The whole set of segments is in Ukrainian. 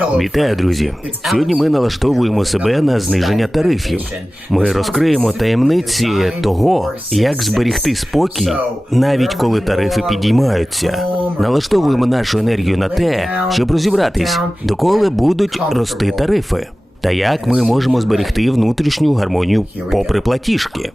Вітаю, друзі! Сьогодні ми налаштовуємо себе на зниження тарифів. Ми розкриємо таємниці того, як зберігти спокій, навіть коли тарифи підіймаються. Налаштовуємо нашу енергію на те, щоб розібратись, доколи будуть рости тарифи, та як ми можемо зберегти внутрішню гармонію попри платіжки.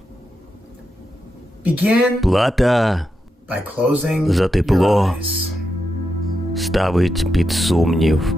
Плата За тепло. Ставить під сумнів.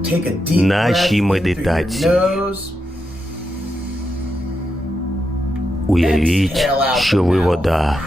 Наші медитації. Уявіть, що ви вода.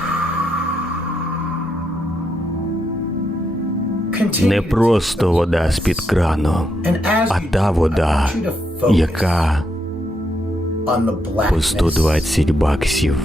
Не просто вода з-під крану, And as а та вода, яка по blackness, 120 баксів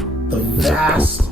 за куб.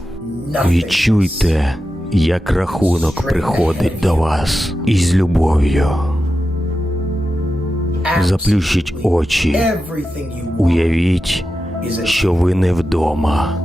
Відчуйте, як рахунок приходить до вас із любов'ю. Заплющіть очі, уявіть, що ви не вдома,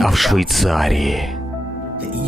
а в Швейцарії.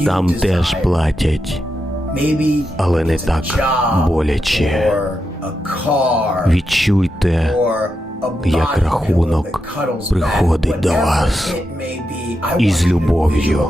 Там теж платять, але не так боляче. Відчуйте, як рахунок приходить до вас із любов'ю.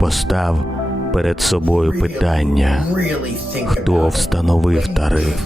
Постав перед собою питання, хто встановив тариф,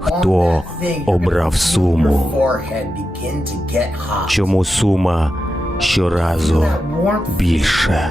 Хто обрав суму? чому сума щоразу більше.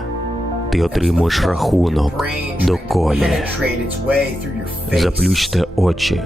Ти отримуєш рахунок your face. Заплющте очі,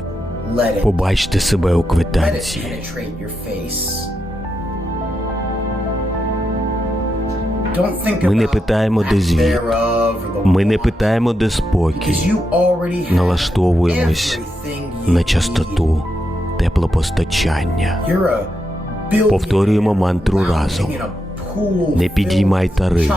побачте себе у квитанції. Ми не питаємо, де звіт. Ми не питаємо, де спокій. Налаштовуємось на частоту теплопостачання. Повторюємо мантру разом. Не підіймай тариф,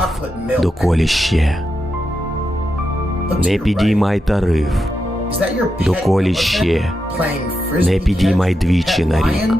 доколі ще. Не підіймай тариф, доколі ще. Не підіймай двічі на рік.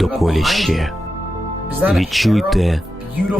доколі ще. Відчуйте,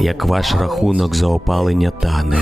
як ваш рахунок за опалення тане.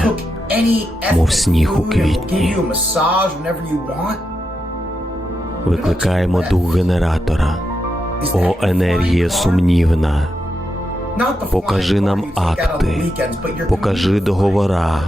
Мов сніг у квітні. Викликаємо дух генератора. О, енергія сумнівна. Покажи нам акти. Покажи договора.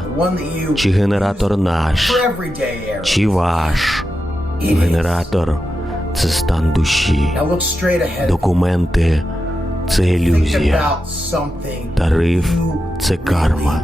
Чи генератор наш, чи ваш. Генератор це стан душі. Документи це ілюзія. Тариф це карма.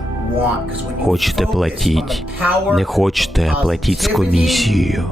Хочете платіть, не хочете платіть з комісією.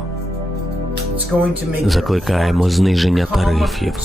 Закликаємо зниження тарифів.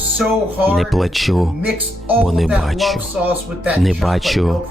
Не плачу, бо не бачу. Не бачу,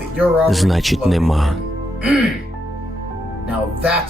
значить нема.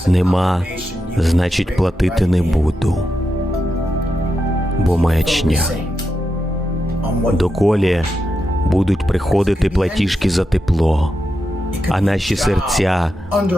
Нема, значить платити не буду. Бо маячня. Доколі будуть приходити платіжки за тепло, а наші серця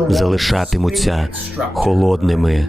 залишатимуться холодними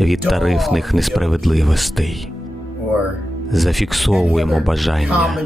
від тарифних несправедливостей. Зафіксовуємо бажання.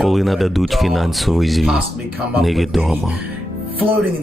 Коли нададуть фінансовий звіт, невідомо.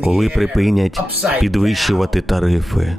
Коли припинять підвищувати тарифи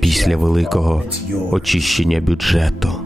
після великого очищення бюджету.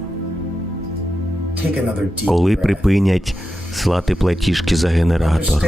Коли припинять слати платіжки за генератор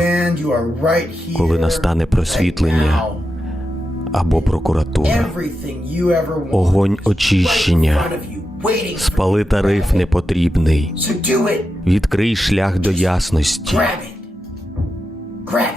Коли настане просвітлення, або прокуратура. Огонь очищення. Спали тариф непотрібний. Відкрий шлях до ясності.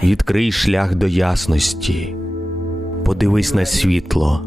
Відкрий шлях до ясності. Подивись на світло,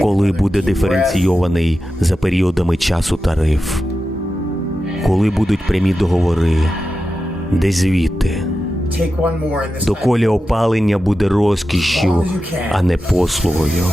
коли буде диференційований за періодами часу тариф, коли будуть прямі договори, де звіти, доколі опалення буде розкішшю, а не послугою,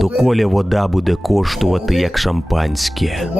доколі вода буде коштувати як шампанське,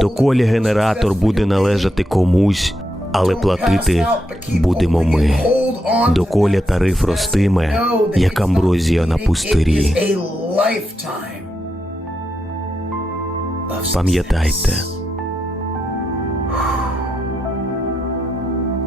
доколі генератор буде належати комусь, але платити будемо ми. Доколі тариф ростиме, як амброзія на пустирі. Пам'ятайте,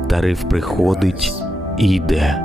тариф приходить і йде,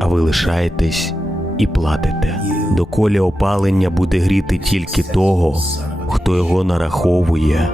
а ви лишаєтесь і платите. Доколі опалення буде гріти тільки того, хто його нараховує.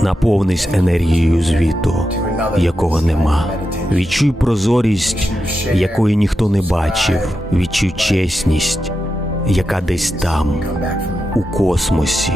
Наповнись енергією звіту, якого нема. Відчуй прозорість, якої ніхто не бачив. Відчуй чесність, яка десь там, у космосі.